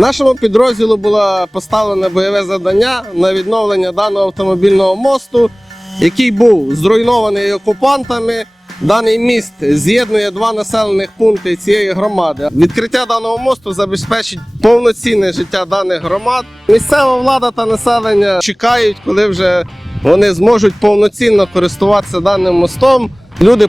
Нашому підрозділу було поставлено бойове завдання на відновлення даного автомобільного мосту, який був зруйнований окупантами. Даний міст з'єднує два населених пункти цієї громади. Відкриття даного мосту забезпечить повноцінне життя даних громад. Місцева влада та населення чекають, коли вже вони зможуть повноцінно користуватися даним мостом. Люди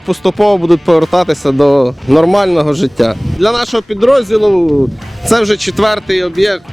поступово будуть повертатися до нормального життя. Для нашого підрозділу це вже четвертий об'єкт.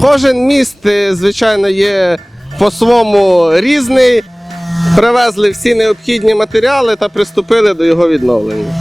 Кожен міст, е, звичайно, є по-своєму різний. Привезли всі необхідні матеріали та приступили до його відновлення.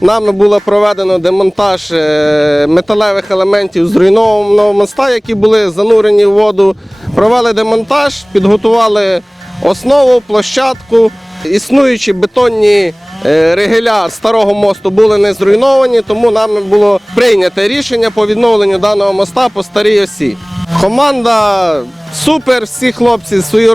Нами було проведено демонтаж е, металевих елементів зруйнованого моста, які були занурені в воду. Провели демонтаж, підготували основу, площадку. Існуючі бетонні е, ригеля старого мосту були не зруйновані, тому нами було прийнято рішення по відновленню даного моста по старій осі. Команда супер, всі хлопці свою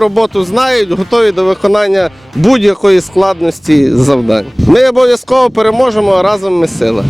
роботу знають, готові до виконання будь-якої складності завдань. Ми обов'язково переможемо разом ми сила.